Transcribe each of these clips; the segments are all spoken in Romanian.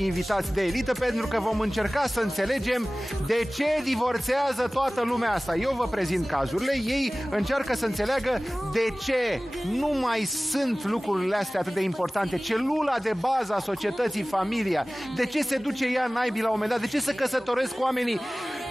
invitați de elită pentru că vom încerca să înțelegem de ce divorțează toată lumea asta. Eu vă prezint cazurile, ei încearcă să înțeleagă de ce nu mai sunt lucrurile astea atât de importante, celula de bază a societății, familia, de ce se duce ea naibii la un moment dat, de ce se căsătoresc oamenii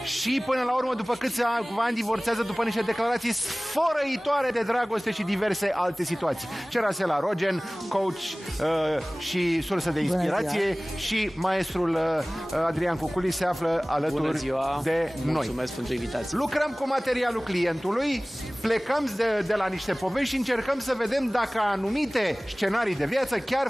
și până la urmă, după câți ani divorțează după niște declarații sfărăitoare de dragoste și diverse alte situații. Cerasela Rogen, coach uh, și sursă de inspirație și maestrul uh, Adrian Cuculi se află alături ziua. de noi. Mulțumesc pentru invitație. Lucrăm cu materialul clientului, plecăm de, de la niște povești și încercăm să vedem dacă anumite scenarii de viață chiar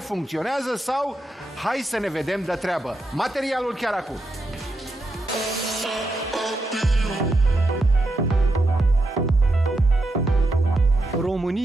funcționează sau hai să ne vedem de treabă. Materialul chiar acum.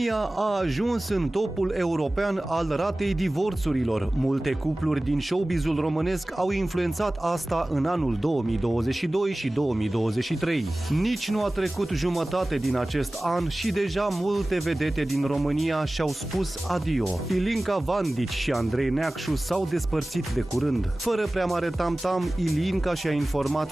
România a ajuns în topul european al ratei divorțurilor. Multe cupluri din showbizul românesc au influențat asta în anul 2022 și 2023. Nici nu a trecut jumătate din acest an și deja multe vedete din România și-au spus adio. Ilinca Vandici și Andrei Neacșu s-au despărțit de curând. Fără prea mare tam-tam, Ilinca și-a informat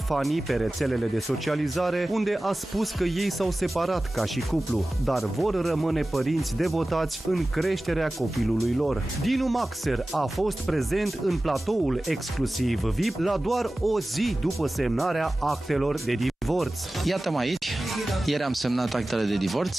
fanii pe rețelele de socializare, unde a spus că ei s-au separat ca și cuplu, dar vor rămâne părinți devotați în creșterea copilului lor. Dinu Maxer a fost prezent în platoul exclusiv VIP la doar o zi după semnarea actelor de divorț. Iată-mă aici, ieri am semnat actele de divorț.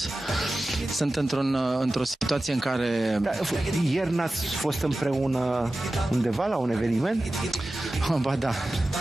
Sunt într-un, într-o situație în care... Da, ieri n-ați fost împreună undeva la un eveniment? Ba da.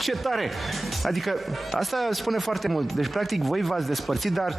Ce tare! Adică asta spune foarte mult. Deci, practic, voi v-ați despărțit, dar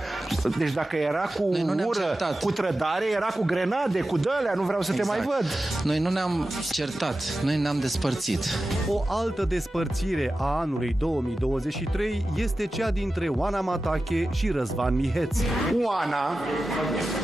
deci dacă era cu Noi nu ură, certat. cu trădare, era cu grenade, cu dălea, nu vreau să exact. te mai văd. Noi nu ne-am certat, noi ne-am despărțit. O altă despărțire a anului 2023 este cea dintre Oana Matache și Răzvan Miheț. Oana,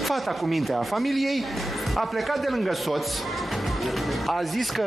fata cu mintea a familiei, a plecat de lângă soț, a zis că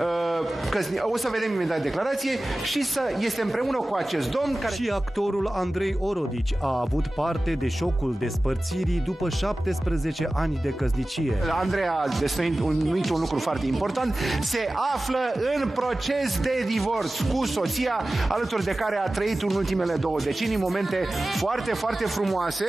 uh, că o să vedem imediat declarație și să este împreună cu acest domn care... Și actorul Andrei Orodici a avut parte de șocul despărțirii după 17 ani de căsnicie. Andrei a destăinit un, un lucru foarte important. Se află în proces de divorț cu soția alături de care a trăit în ultimele două decenii momente foarte, foarte frumoase.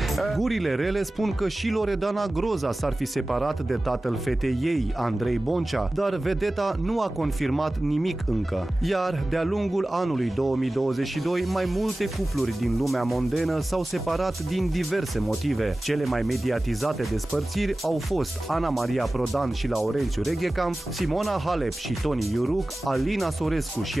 Gurile rele spun că și Loredana Groza s-ar fi separat de tatăl fetei ei, Andrei Boncea, dar vedeta nu a confirmat nimic încă. Iar de-a lungul anului 2022, mai multe cupluri din lumea mondenă s-au separat din diverse motive. Cele mai mediatizate despărțiri au fost Ana Maria Prodan și Laurențiu Reghecamp, Simona Halep și Toni Iuruc, Alina Sorescu și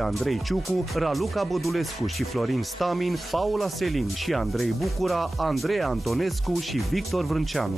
Andrei Ciucu, Raluca Bădulescu și Florin Stamin, Paula Selin și Andrei Bucura, Andrei Antonescu și Victor Vrânceanu.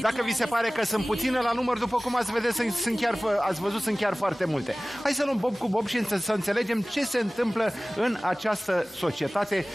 Dacă vi se pare că sunt puține la număr, după cum ați, vede, sunt, sunt chiar, ați văzut, sunt chiar foarte multe. Hai să luăm Bob cu Bob și să, să înțelegem ce se întâmplă în această societate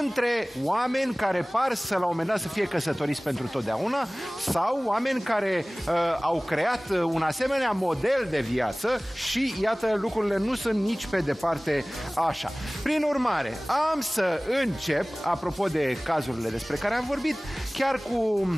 între oameni care par să la un moment dat să fie căsătoriți pentru totdeauna sau oameni care uh, au creat un asemenea model de viață și iată lucrurile nu sunt nici pe departe așa. Prin urmare, am să încep, apropo de cazurile despre care am vorbit, chiar cu uh,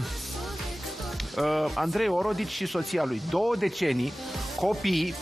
Andrei Orodici și soția lui. Două decenii, copii,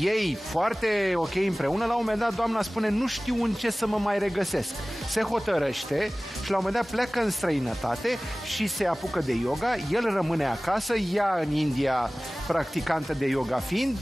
ei foarte ok împreună, la un moment dat doamna spune nu știu în ce să mă mai regăsesc. Se hotărăște și la un moment dat pleacă în străinătate și se apucă de yoga, el rămâne acasă, ea în India practicantă de yoga fiind,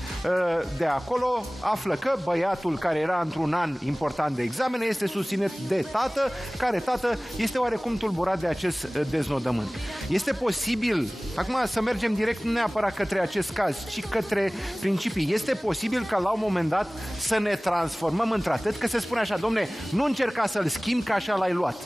de acolo află că băiatul care era într-un an important de examene este susținut de tată, care tată este oarecum tulburat de acest deznodământ. Este posibil, acum să mergem direct nu neapărat către acest caz, ci către principii. Este posibil ca la un moment dat să ne transformăm într-atât că se spune așa, domne, nu încerca să-l schimbi că așa l-ai luat.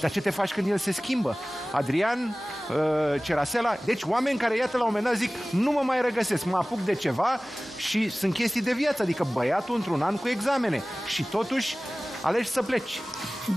Dar ce te faci când el se schimbă? Adrian, uh, Cerasela, deci oameni care, iată, la un moment dat zic, nu mă mai regăsesc, mă apuc de ceva și sunt chestii de viață, adică băiatul într-un an cu examene și totuși alegi să pleci.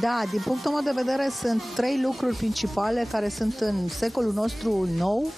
Da, din punctul meu de vedere sunt trei lucruri principale care sunt în secolul nostru nou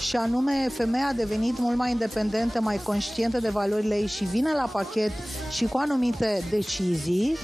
și anume femeia a devenit mult mai independentă, mai conștientă de valorile ei și vine la pachet și cu anumite decizii.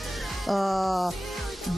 Uh,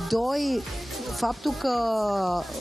doi, faptul că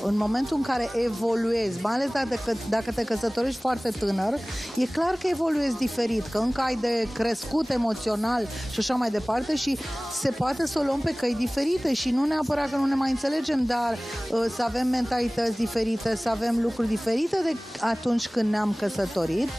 în momentul în care evoluezi, mai ales dacă, dacă te căsătorești foarte tânăr, e clar că evoluezi diferit, că încă ai de crescut emoțional și așa mai departe și se poate să o luăm pe căi diferite și nu neapărat că nu ne mai înțelegem, dar uh, să avem mentalități diferite, să avem lucruri diferite de atunci când ne-am căsătorit.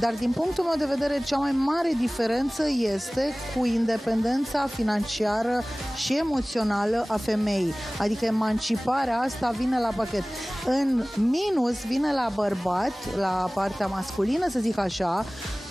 Dar din punctul meu de vedere, cea mai mare diferență este cu independența financiară și emoțională a femeii. Adică emanciparea asta vine la pachet. În minus vine la bărbat, la partea masculină, să zic așa,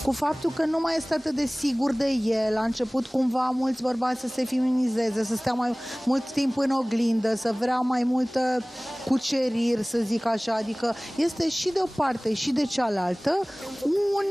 cu faptul că nu mai este atât de sigur de el. A început cumva mulți bărbați să se feminizeze, să stea mai mult timp în oglindă, să vrea mai multă cuceriri, să zic așa. Adică este și de o parte și de cealaltă un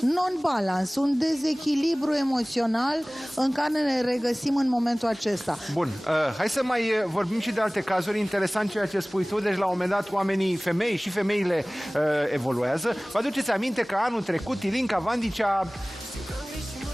non-balans, un dezechilibru emoțional în care ne regăsim în momentul acesta. Bun, uh, hai să mai uh, vorbim și de alte cazuri. Interesant ceea ce spui tu. Deci la un moment dat oamenii, femei și femeile uh, evoluează. Vă aduceți aminte că anul trecut Ilinca Vandicea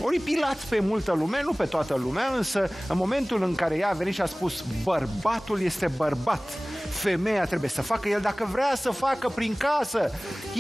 oripilat pe multă lume, nu pe toată lumea, însă în momentul în care ea a venit și a spus bărbatul este bărbat, femeia trebuie să facă el dacă vrea să facă prin casă,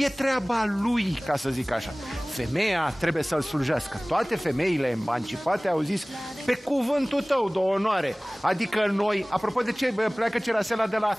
e treaba lui, ca să zic așa. Femeia trebuie să-l slujească. Toate femeile emancipate au zis pe cuvântul tău de onoare. Adică noi, apropo de ce pleacă cerasela de la,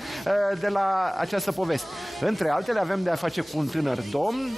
de la această poveste. Între altele avem de a face cu un tânăr domn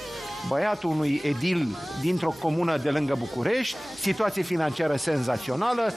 băiatul unui edil dintr-o comună de lângă București, situație financiară senzațională.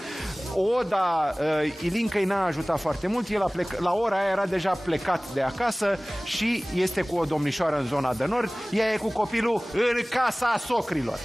Oda uh, Ilinca n-a ajutat foarte mult, el a plec- la ora aia era deja plecat de acasă și este cu o domnișoară în zona de nord, ea e cu copilul în casa socrilor.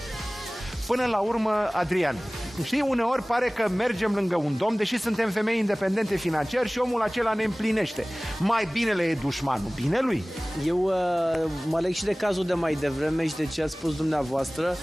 Până la urmă, Adrian, Știi, uneori pare că mergem lângă un domn, deși suntem femei independente financiar și omul acela ne împlinește. Mai binele e dușmanul, binelui? Eu uh, mă leg și de cazul de mai devreme și de ce ați spus dumneavoastră.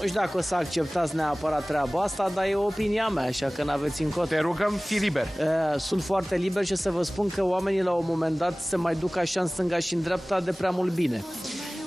Nu știu dacă o să acceptați neapărat treaba asta, dar e opinia mea, așa că n-aveți încotro. Te rugăm, fi liber. Uh, sunt foarte liber și să vă spun că oamenii la un moment dat se mai duc așa în stânga și în dreapta de prea mult bine.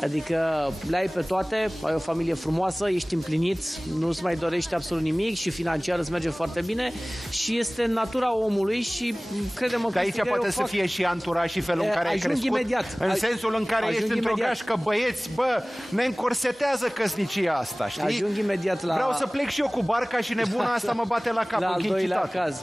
Adică le ai pe toate, ai o familie frumoasă, ești împlinit, nu-ți mai dorești absolut nimic și financiar îți merge foarte bine și este natura omului și credem că aici poate să fie și antura și felul în care ai crescut. imediat. În sensul în care ești într-o gașcă, băieți, bă, ne încorsetează căsnicia asta, știi? Ajung imediat la... Vreau să plec și eu cu barca și nebuna asta mă bate la cap. La al doilea caz.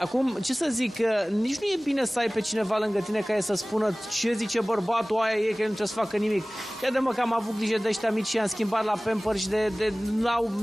Acum, ce să zic, nici nu e bine să ai pe cineva lângă tine care să spună ce zice bărbatul aia e că nu trebuie să facă nimic. Ia mă că am avut grijă de ăștia mici și am schimbat la Pampers și de, de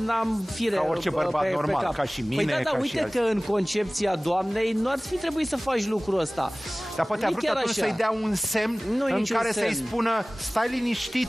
n-am fire Ca orice bărbat pe, normal, pe cap. ca și mine, Păi da, da, ca uite că în concepția doamnei nu ar fi trebuit să faci lucrul ăsta. Dar poate a vrut atunci să-i dea un semn nu în care să-i spună stai liniștit,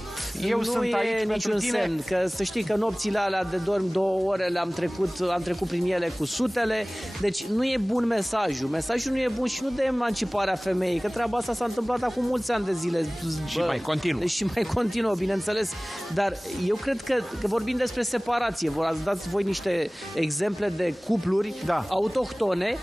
eu nu sunt aici niciun pentru tine. semn, că să știi că nopțile alea de dorm două ore le-am trecut, am trecut prin ele cu sutele, deci nu e bun mesajul. Mesajul nu e bun și nu de emanciparea femeii, că treaba asta s-a întâmplat acum mulți ani de zile. Și Bă, mai continuă. Și mai continuă, bineînțeles. Dar eu cred că, că vorbim despre separație. Vă ați dat voi niște exemple de cupluri da. autohtone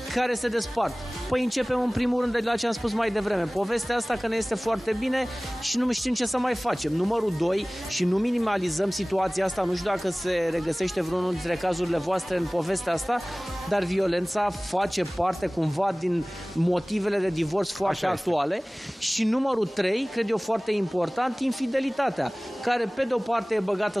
care se despart. Păi începem în primul rând de la ce am spus mai devreme. Povestea asta că ne este foarte bine și nu știm ce să mai facem. Numărul 2 și nu minimalizăm situația asta, nu știu dacă se regăsește vreunul dintre cazurile voastre în povestea asta, dar violența face parte cumva din motivele de divorț foarte Așa actuale. Este. Și numărul 3, cred eu foarte important, infidelitatea, care pe de o parte e băgată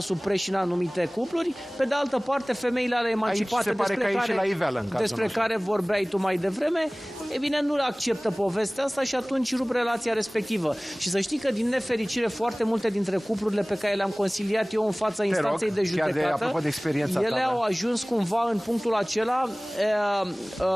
sub preș în anumite cupluri, pe de altă parte femeile ale emancipate despre, care, la iveală în despre care vorbeai tu mai devreme, e bine, nu acceptă povestea asta și atunci rup relația respectivă. Și să știi că, din nefericire, foarte multe dintre cuplurile pe care le-am consiliat eu în fața Te instanței rog, de judecată, de, de experiența ele ta, au ajuns cumva în punctul acela e, e,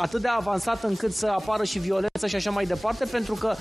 atât de avansat încât să apară și violență și așa mai departe, pentru că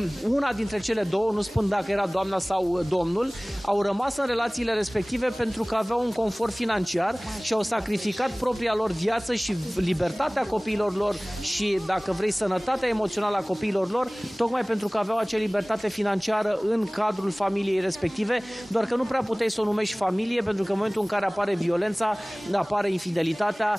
una dintre cele două, nu spun dacă era doamna sau domnul, au rămas în relațiile respective pentru că aveau un confort financiar și au sacrificat propria lor viață și libertatea copiilor lor și, dacă vrei, sănătatea emoțională a copiilor lor, tocmai pentru că aveau acea libertate financiară în cadrul familiei respective, doar că nu prea puteai să o numești familie, pentru că în momentul în care apare violența, apare infidelitatea,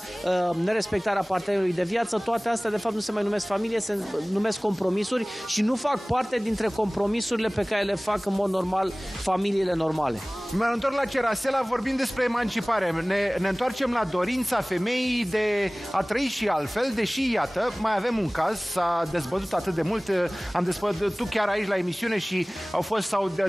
uh, nerespectarea partenerului de viață, toate astea, de fapt, nu se mai numesc familie, se numesc compromisuri și nu fac parte dintre compromisurile pe care le fac în mod normal familiile normale. Mă întorc la Cerasela, vorbim despre emancipare. Ne, ne întoarcem la dorința femeii de a trăi și altfel, deși, iată, mai avem un caz, s-a dezbătut atât de mult, am dezbătut tu chiar aici la emisiune și au fost, s-au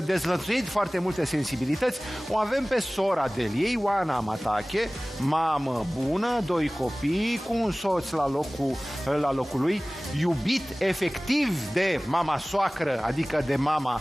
dezlățuit foarte multe sensibilități. O avem pe sora Deliei, Oana Matache, mamă bună, doi copii, cu un soț la locul, la locul lui, iubit efectiv de mama soacră, adică de mama,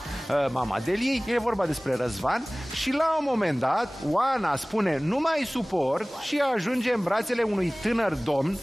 mama Deliei. E vorba despre Răzvan și la un moment dat, Oana spune, nu mai suport și ajunge în brațele unui tânăr domn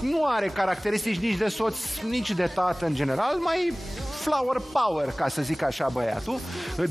nu are caracteristici nici de soț, nici de tată în general, mai flower power, ca să zic așa băiatul,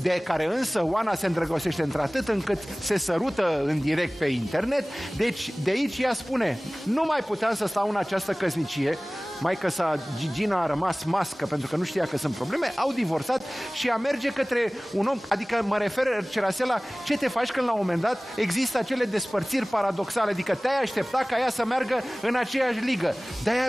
de care însă Oana se îndrăgostește într-atât încât se sărută în direct pe internet. Deci de aici ea spune, nu mai puteam să stau în această căsnicie, Maica sa Gigina a rămas mască pentru că nu știa că sunt probleme, au divorțat și a merge către un om, adică mă refer, Cerasela, ce te faci când la un moment dat există acele despărțiri paradoxale, adică te-ai aștepta ca ea să meargă în aceeași ligă. De-aia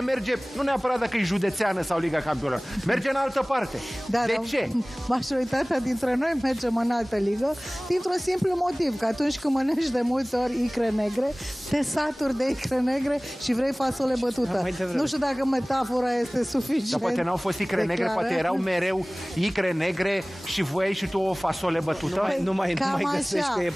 merge, nu neapărat dacă e județeană sau Liga Campionilor, merge în altă parte. Dar de ce? Majoritatea dintre noi mergem în altă ligă dintr-un simplu motiv, că atunci când mănânci de multe ori icre negre, te saturi de icre negre și vrei fasole bătută. Nu știu dacă metafora este suficient. Dar poate n-au fost icre negre, poate erau mereu icre negre și voiai și tu o fasole bătută? Nu mai, nu mai, nu mai găsești așa. că e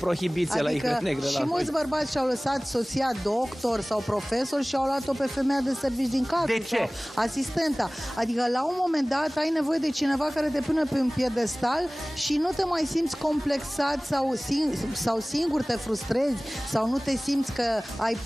prohibiție adică la icre negre. Și la mulți bărbați și-au lăsat soția doctor sau profesor și au luat-o pe femeia de servici din casă. De ce? Asistenta. Adică la un moment dat ai nevoie de cineva care te pune pe un piedestal și nu te mai simți complexat sau, sing- sau singur te frustrezi sau nu te simți că ai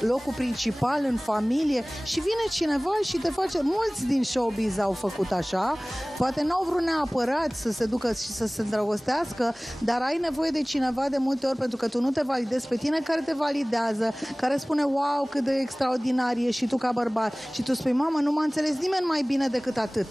locul principal în familie și vine cineva și te face... Mulți din showbiz au făcut așa, poate n-au vrut neapărat să se ducă și să se îndrăgostească, dar ai nevoie de cineva de multe ori pentru că tu nu te validezi pe tine, care te validează, care spune wow cât de extraordinar e și tu ca bărbat. Și tu spui mamă nu m-a înțeles nimeni mai bine decât atât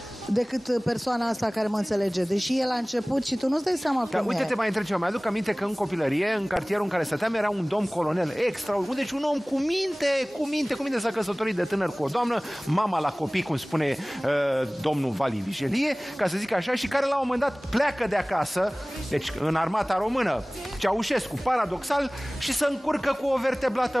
decât persoana asta care mă înțelege. Deși el a început și tu nu-ți dai seama da, cum uite, e. te mai întreb ceva. Mi-aduc aminte că în copilărie, în cartierul în care stăteam, era un domn colonel extra. Deci un om cu minte, cu minte, cu minte s-a căsătorit de tânăr cu o doamnă, mama la copii, cum spune uh, domnul Vali Vigelie, ca să zic așa, și care la un moment dat pleacă de acasă, deci în armata română, Ceaușescu, paradoxal, și se încurcă cu o verteblată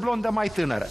blondă mai tânără.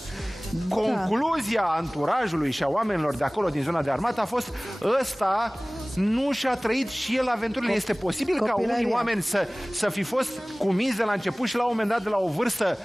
Da. Concluzia anturajului și a oamenilor de acolo din zona de armată a fost ăsta nu și-a trăit și el aventurile. Este posibil Copilăria. ca unii oameni să, să fi fost cuminți de la început și la un moment dat de la o vârstă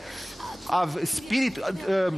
spirit, uh,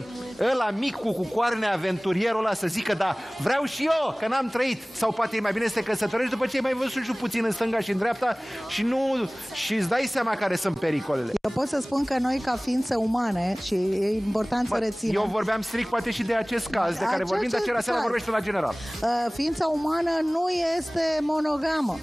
ăla mic cu, cu coarne aventurierul ăla să zică, da, vreau și eu, că n-am trăit. Sau poate e mai bine să te căsătorești după ce ai mai văzut și puțin în stânga și în dreapta și nu și îți dai seama care sunt pericolele. Eu pot să spun că noi ca ființe umane și e important să reținem. Eu vorbeam strict poate și de acest caz de care vorbim, dar cea seara vorbește la general. Uh, ființa umană nu este monogamă.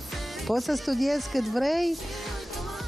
Poți să studiezi cât vrei,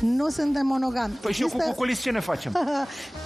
nu suntem monogami. Păi și eu cu cuculis ce ne facem?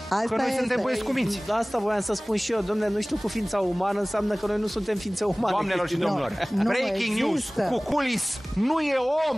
Asta că noi este. suntem băieți cu minți. Da, asta voiam să spun și eu, domnule, nu știu cu ființa umană înseamnă că noi nu suntem ființe umane. Doamnelor și domnilor, no, breaking news, cuculis nu e om!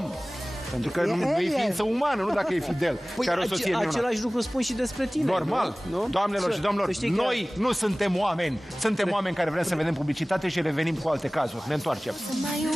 Pentru că nu, nu e ființă umană, nu dacă e fidel. Păi care o soție ace, același lucru spun și despre tine. Normal. Nu? Doamnelor și domnilor, noi că... nu suntem oameni. Suntem oameni care vrem să vedem publicitate și revenim cu alte cazuri. Ne întoarcem.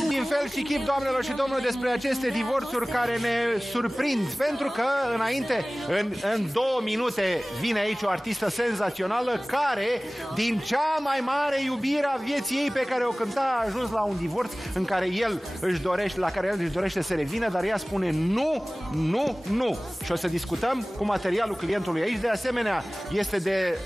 Din fel și chip, doamnelor și domnilor, despre aceste divorțuri care ne surprind. Pentru că înainte, în, în două minute, vine aici o artistă senzațională care, din cea mai mare iubire a vieții ei pe care o cânta, a ajuns la un divorț în care el își dorește, la care el își dorește să revină, dar ea spune nu, nu, nu. Și o să discutăm cu materialul clientului aici. De asemenea, este de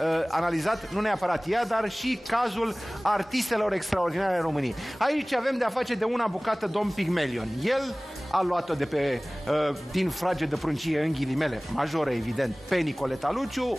uh, analizat nu neapărat ea, dar și cazul artistelor extraordinare în România. Aici avem de-a face de una bucată domn Pigmelion. El a luat-o de pe, uh, din frage de pruncie în ghilimele, majoră evident, pe Nicoleta Luciu,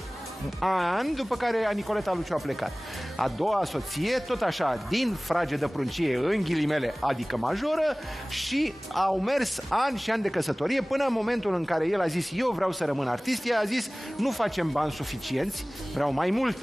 an după care Nicoleta Luciu a plecat. A doua soție, tot așa, din frage de pruncie în ghilimele, adică majoră, și au mers ani și ani de căsătorie până în momentul în care el a zis eu vreau să rămân artist, ea a zis nu facem bani suficienți, vreau mai mult.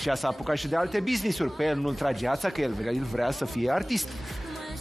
Și a s-a apucat și de alte business-uri. Pe el nu-l trage ața, că el vrea, el vrea să fie artist.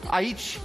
Aici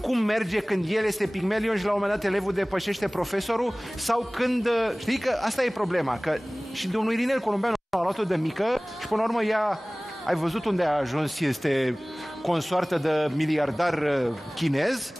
cum merge când el este pigmelion și la un moment dat elevul depășește profesorul sau când, știi că asta e problema, că și domnul Irinel Columbeanu a luat-o de mică și până la urmă ea ai văzut unde a ajuns, este consoartă de miliardar uh, chinez,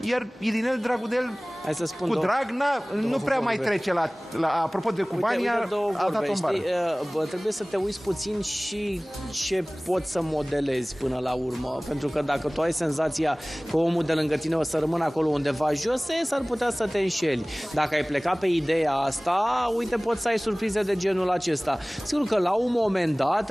iar Irinel Dragudel Hai să spun cu două- drag na, nu prea mai vorbe. trece la, la apropo de cu banii, uite, a, uite două a dat vorbe, o bară. știi, uh, bă, trebuie să te uiți puțin și ce poți să modelezi până la urmă. Pentru că dacă tu ai senzația că omul de lângă tine o să rămână acolo undeva jos, e, s-ar putea să te înșeli. Dacă ai plecat pe ideea asta, uite, poți să ai surprize de genul acesta. Sigur că la un moment dat,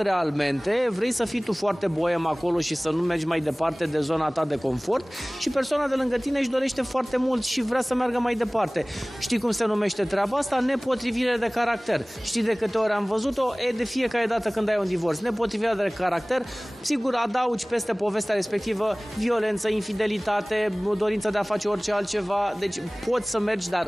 realmente, vrei să fii tu foarte boem acolo și să nu mergi mai departe de zona ta de confort și persoana de lângă tine își dorește foarte mult și vrea să meargă mai departe. Știi cum se numește treaba asta? Nepotrivire de caracter. Știi de câte ori am văzut-o? E de fiecare dată când ai un divorț. Nepotrivirea de caracter, sigur, adaugi peste povestea respectivă violență, infidelitate, dorință de a face orice altceva. Deci poți să mergi, dar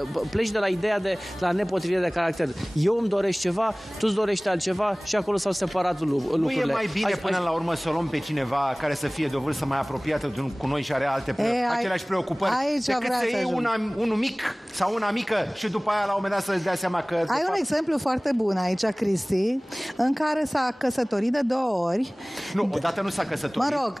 uh, pleci de la ideea de la nepotrivire de caracter. Eu îmi doresc ceva, tu îți dorești altceva și acolo s-au separat lu- lucrurile. Nu e mai bine Aș- până aș- la urmă să o luăm pe cineva care să fie de o vârstă mai apropiată de- cu noi și are alte pre- E, ai- aceleași preocupări aici decât vreau să să iei ajung. Una, unul mic sau una mică și după aia la un moment dat să-ți dea seama că... de Ai un fapt- exemplu foarte bun aici, Cristi, în care s-a căsătorit de două ori. Nu, odată nu s-a căsătorit. Mă rog,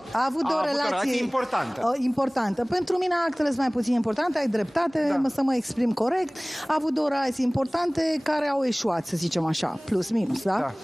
a avut două a avut o relații relație importantă. uh, importantă. Pentru mine actele sunt mai puțin importante, ai dreptate, Da. da. să mă exprim corect. A avut două relații importante care au eșuat, să zicem așa, plus minus, da? Da.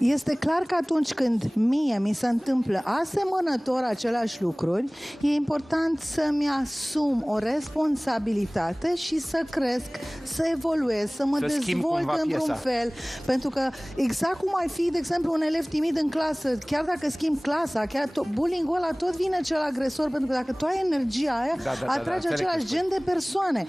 Este clar că atunci când mie mi se întâmplă asemănător aceleași lucruri, e important să-mi asum o responsabilitate și să cresc, să evoluez, să mă Să schimb dezvolt cumva într-un piesa. fel. Pentru că exact cum ai fi, de exemplu, un elev timid în clasă, chiar dacă schimbi clasa, chiar tot, bullying-ul ăla tot vine cel agresor, pentru că dacă tu ai energia aia, Da, da, da, atragi da, înțeleg același ce gen de persoane.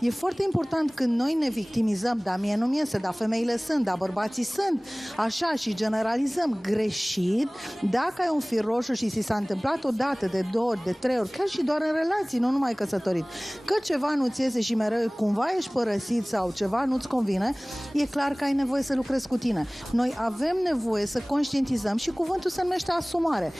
E foarte important când noi ne victimizăm, dar mie nu-mi iese, dar femeile sunt, dar bărbații sunt, așa și generalizăm greșit. Dacă ai un fir roșu și ți s-a întâmplat o dată, de două ori, de trei ori, chiar și doar în relații, nu numai căsătorit, că ceva nu ți iese și mereu cumva ești părăsit sau ceva nu-ți convine, e clar că ai nevoie să lucrezi cu tine. Noi avem nevoie să conștientizăm și cuvântul se numește asumare.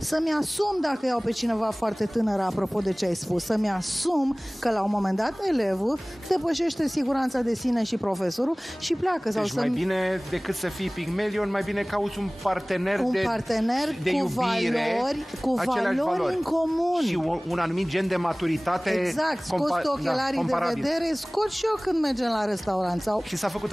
Să-mi asum dacă iau pe cineva foarte tânără, apropo de ce ai spus, să-mi asum că la un moment dat elevul depășește siguranța de sine și profesorul și pleacă. Sau Deci să mai bine decât să fii pigmelion, mai bine cauți un partener un de, partener de cu iubire, valori, cu aceleași valori în comun. Și un, un anumit gen de maturitate Exact, scoți compa- tu ochelarii de comparabil. vedere, scot și eu când mergem la restaurant sau Și s-a făcut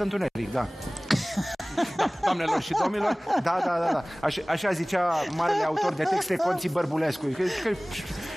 întuneric, da. da. Doamnelor și domnilor, da, da, da, da. Așa, așa zicea marele autor de texte Conții Bărbulescu. Că, că,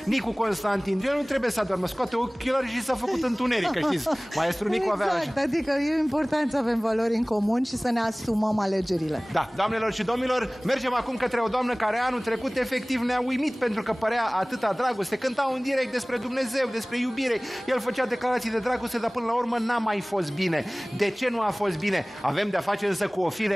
Nicu Constantin, el nu trebuie să adormă, scoate ochelarii și s-a făcut întuneric, că știți. Maestru Nicu avea așa. Exact, adică e important să avem valori în comun și să ne asumăm alegerile. Da, doamnelor și domnilor, mergem acum către o doamnă care anul trecut efectiv ne-a uimit pentru că părea atâta dragoste. Cânta un direct despre Dumnezeu, despre iubire. El făcea declarații de dragoste, dar până la urmă n-a mai fost bine. De ce nu a fost bine? Avem de-a face însă cu o fire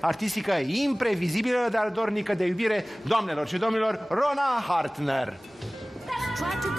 artistică imprevizibilă, dar dornică de iubire. Doamnelor și domnilor, Rona Hartner.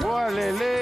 Oalele,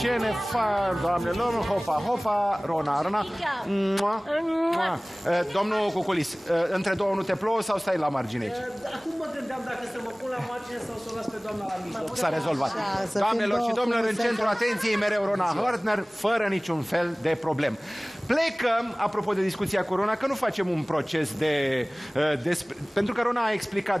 ce ne fac, doamnelor, hopa, hopa, Rona, Rona. Mua, mua. Eh, Domnul Cuculis, eh, între două nu te plouă sau stai la margine aici? Acum mă gândeam dacă să mă pun la margine sau să o las pe doamna la mijloc. S-a rezolvat. Așa, să Doamnelor fim și două domnilor, în frumusețe. centrul atenției mereu Rona Hartner, fără niciun fel de problem. Plecăm, apropo de discuția cu Rona, că nu facem un proces de... uh, despre, pentru că Rona a explicat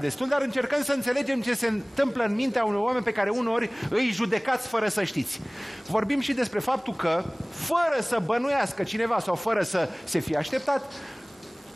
destul, dar încercăm să înțelegem ce se întâmplă în mintea unor oameni pe care uneori îi judecați fără să știți. Vorbim și despre faptul că, fără să bănuiască cineva sau fără să se fie așteptat,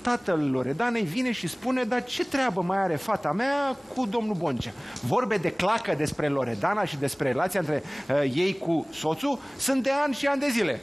tatăl Loredanei vine și spune, dar ce treabă mai are fata mea cu domnul Boncea? Vorbe de clacă despre Loredana și despre relația între uh, ei cu soțul sunt de ani și ani de zile.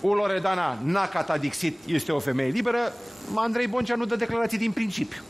U Loredana n-a catadixit, este o femeie liberă, Andrei Boncea nu dă declarații din principiu.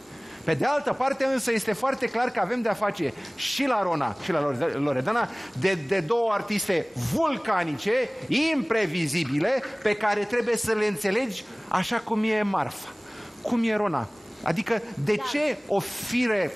Pe de altă parte însă este foarte clar că avem de-a face și la Rona și la Lore- Loredana de, de două artiste vulcanice, imprevizibile, pe care trebuie să le înțelegi așa cum e Marfa, cum e Rona. Adică de ce o fire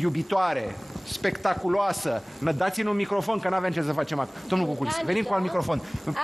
iubitoare, spectaculoasă, nă dați-ne un microfon, că n-avem ce să facem acum. Domnul Cuculis, venim cu alt microfon.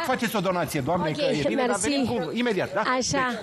Faceți o donație, doamne, Ok, că e bine, dar mersi. venim cu... Imediat, da? Așa.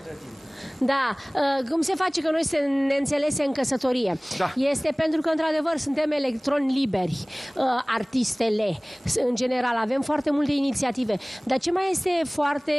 Da, uh, cum se face că noi se ne înțelese în căsătorie? Da. Este pentru că, într-adevăr, suntem electroni liberi, uh, artistele, s- în general, avem foarte multe inițiative. Dar ce mai este foarte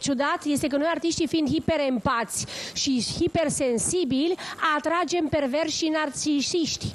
ciudat este că noi, artiștii, fiind hiperempați și hipersensibili, atragem perversi și narcisiști.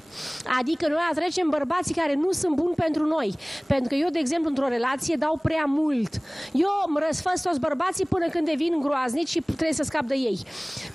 Adică noi atragem bărbații care nu sunt buni pentru noi. Pentru că eu, de exemplu, într-o relație dau prea mult. Eu îmi răsfăț toți bărbații până când devin groaznici și trebuie să scap de ei.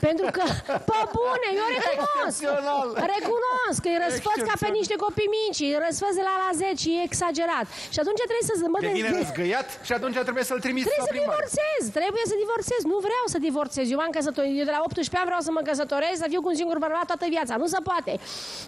Pentru că, pe bune, eu recunosc. Excepțional. Recunosc că îi răsfăț ca pe niște copii mici, îi răsfăț de la la 10, e exagerat. Și atunci trebuie să zâmbăt Devine răzgăiat și atunci trebuie să-l trimiți Trebuie la să plimbare. divorțez, trebuie să divorțez. Nu vreau să divorțez. Eu m-am căsătorit. Eu de la 18 ani vreau să mă căsătoresc, să fiu cu un singur bărbat toată viața. Nu se poate.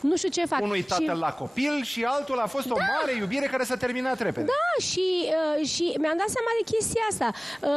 Nu știu ce fac. Unui tatăl la copil și altul a fost o mare iubire care s-a terminat repede. Da, și, uh, și mi-am dat seama de chestia asta. Uh,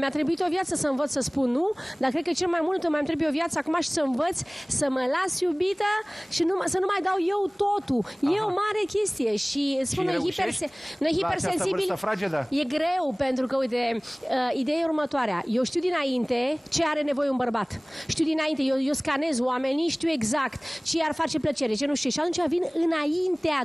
mi-a trebuit o viață să învăț să spun nu, dar cred că cel mai mult îmi mai trebuie o viață acum și să învăț să mă las iubită și nu, să nu mai dau eu totul. E o mare chestie și spun noi, reușești hiperse, noi la această hipersensibili. vârstă fragedă? E greu pentru că, uite, uh, ideea e următoarea. Eu știu dinainte ce are nevoie un bărbat. Știu dinainte, eu, eu scanez oamenii, știu exact ce ar face plăcere, ce nu știu. Și atunci vin înaintea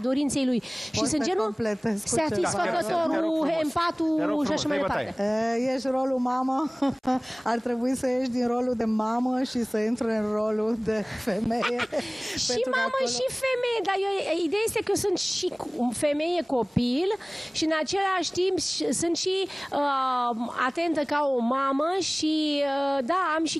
dorinței lui. și Pot sunt să genul completez cu ceva. Da, te rog satisfăcătorul, frumos. Te rog empatul frumos, și așa mai dai departe. bătaie. E, ești rolul mamă, ar trebui să ieși din rolul de mamă și să intri în rolul de femeie. Și Pentru că mamă acolo- și femeie, dar eu, ideea este că eu sunt și cu- femeie copil și în același timp și- sunt și uh, atentă ca o mamă și uh, da, am și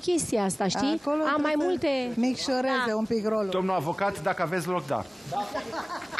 chestia asta, știi? Acolo am mai trebuie multe... să Micșoreze Da. un pic rolul. Domnul avocat, dacă aveți loc, da.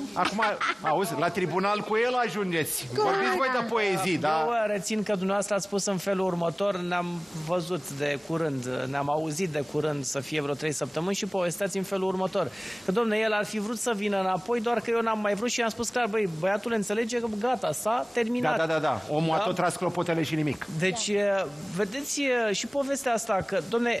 Acum, auzi, la tribunal cu el ajungeți. Vorbiți voi de poezii, Eu da? uh, rețin că dumneavoastră ați spus în felul următor, ne-am văzut de curând, ne-am auzit de curând să fie vreo trei săptămâni și povesteați în felul următor. Că, domne, el ar fi vrut să vină înapoi, doar că eu n-am mai vrut și i-am spus clar, băi, băiatul înțelege că gata, s-a Da, terminat. da, da, da. Omul a Da. tot tras clopotele și nimic. Deci, uh, vedeți uh, și povestea asta, că, domne,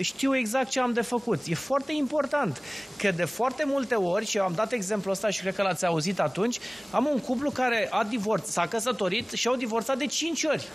știu exact ce am de făcut. E foarte important că de foarte multe ori, și eu am dat exemplul ăsta și cred că l-ați auzit atunci, am un cuplu care a divorțat, s-a căsătorit și au divorțat de 5 ori.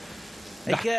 Adică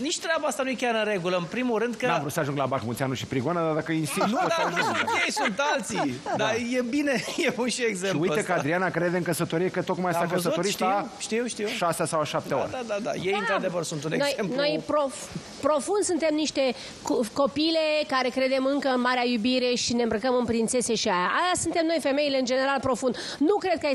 nici treaba asta nu e chiar în regulă. În primul rând că... N-am vrut să ajung la Bacmuțeanu și Prigoana, dar dacă insist, Nu, pot să dar ajung. nu, ei sunt alții. Dar e bine, e bun și Și exemplu uite ăsta. că Adriana crede în căsătorie că tocmai s-a Am văzut, căsătorit știu, la știu, știu. șase sau șapte Da, ori. da, da, da. Ei, într-adevăr, sunt un Noi, exemplu. noi prof, profund suntem niște cu- copile care credem încă în marea iubire și ne îmbrăcăm în prințese și aia. Aia suntem noi, femeile, în general, profund. Nu cred că ai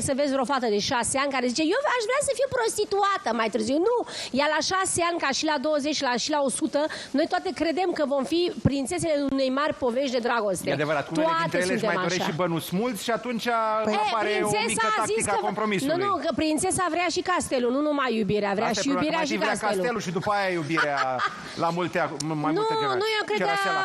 să vezi vreo fată de șase ani care zice eu aș vrea să fiu prostituată mai târziu. Nu! Ea la șase ani, ca și la 20, la, și la 100, noi toate credem că vom fi prințesele unei mari povești de dragoste. E adevărat, unele Toate dintre ele își mai suntem dorește așa. și bănuți mulți și atunci E, apare o prințesa mică a zis tactică că... a compromisului. Nu, nu, că prințesa vrea și castelul, nu numai iubirea, vrea Asta e și problema, iubirea mai și întâi vrea castelul. castelul și după aia iubirea la multe, mai nu, multe generații. nu, eu cred că... Cerasela,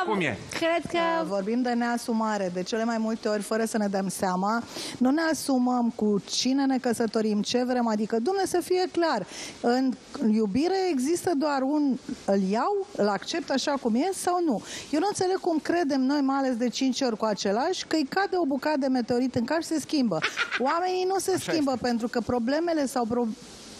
cum e? Cred că... Vorbim de neasumare. De cele mai multe ori, fără să ne dăm seama, nu ne asumăm cu cine ne căsătorim, ce vrem. Adică, dumne, să fie clar, în iubire există doar un îl iau, îl accept așa cum e sau nu. Eu nu înțeleg cum credem noi, mai ales de 5 ori cu același, că îi cade o bucată de meteorit în cap și se schimbă. Oamenii nu se Așa schimbă pentru că problemele sau pro-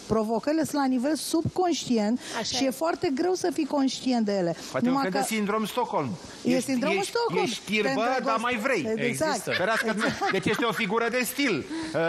provocările sunt la nivel subconștient Așa și e e. foarte greu să fii conștient de ele. Poate un fel de sindrom Stockholm. E sindromul ești, Stockholm. Ești tirbă, Pentru dar că- mai vrei. Exact. Există. Ferească, deci ești o figură de stil. Uh,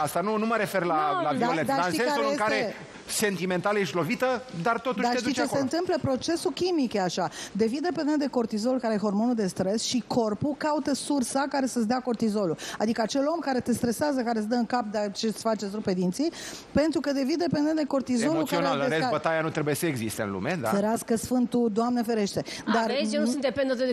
asta nu, nu mă refer la, Nu, la dar- violență, dar dar în știi sensul care în care este- sentimental ești lovită, dar totuși Dar te știi duci ce acolo. se întâmplă? Procesul chimic e așa. Devii dependent de cortizol, care e hormonul de stres, și corpul caută sursa care să-ți dea cortizolul. Adică acel om care te stresează, care îți dă în cap de ce îți face să rupe dinții, pentru că devii dependent de cortizolul Emoțional, care în rest, desca- bătaia nu trebuie să existe în lume, da? Ferească Sfântul, Doamne ferește. Dar, vezi, eu nu sunt dependentă de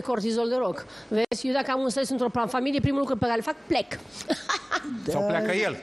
cortizol deloc. Vezi, eu dacă am un stres într-o plan familie, primul lucru pe care îl fac, plec. Sau pleacă el.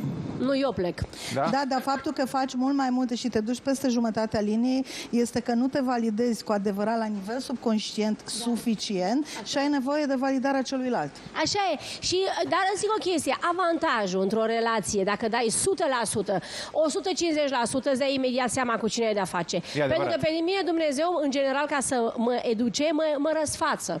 Nu, eu plec. Da? Da, dar faptul că faci mult mai multe și te duci peste jumătatea liniei este că nu te validezi cu adevărat la nivel subconștient suficient și ai nevoie de validarea celuilalt. Așa e. Și, dar îți zic o chestie, avantajul într-o relație, dacă dai 100%, 150%, îți dai imediat seama cu cine ai de-a face. adevărat. Pentru că pe mine Dumnezeu, în general, ca să mă educe, mă, mă răsfață.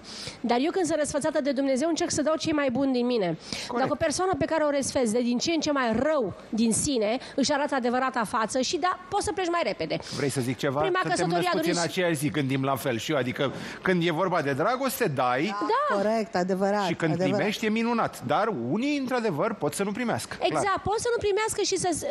Dar eu când sunt răsfățată de Dumnezeu, încerc să dau cei mai buni din mine. Dacă o persoană pe care o răsfeți de din ce în ce mai rău rău din sine își arată adevărata față și da, poți să pleci mai repede. Vrei să zic ceva? Prima Suntem căsătorie a născuți în durat- aceeași zi, gândim la fel și eu. Adică când e vorba de dragoste, dai Da, Corect, adevărat. și când adevărat. primești e minunat. Dar unii, într-adevăr, pot să nu primească. Clar. Exact, poți să nu primească și să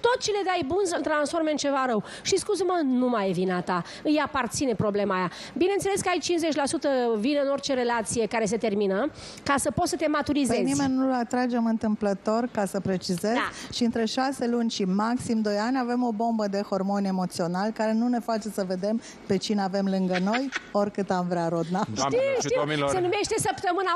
tot ce le dai bun să-l transforme în ceva rău. Și scuze-mă, nu mai e vina ta. Îi aparține problema aia. Bineînțeles că ai 50% vină în orice relație care se termină, ca să poți să te maturizezi. Pe nimeni nu-l atragem întâmplător, ca să precizez, Da. Și între șase luni și maxim doi ani avem o bombă de hormoni emoționali care nu ne face să vedem pe cine avem lângă noi, oricât am vrea, Rodna. Doamnelor Știu, și știu, domnilor, se numește săptămâna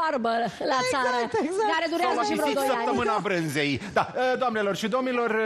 oarbă la țară, exact. care durează Sau și vreo viziți 2 ani. săptămâna brânzei. Da, uh, doamnelor și domnilor, uh,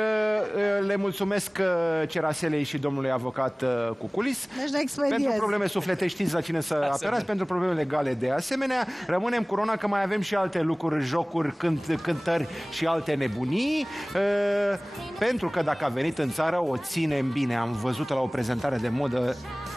uh, le mulțumesc uh, Ceraselei și domnului avocat uh, Cuculis. Deci ne expediez. Pentru probleme suflete știți la cine să apelați, pentru probleme legale de asemenea. Rămânem cu Rona că mai avem și alte lucruri, jocuri, cânt, cântări și alte nebunii. Uh, pentru că dacă a venit în țară, o ținem bine. Am văzut-o la o prezentare de modă.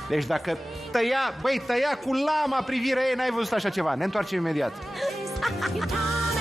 Deci dacă tăia, băi, tăia cu lama privirea ei, n-ai văzut așa ceva. Ne întoarcem imediat. You